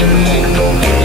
Ain't no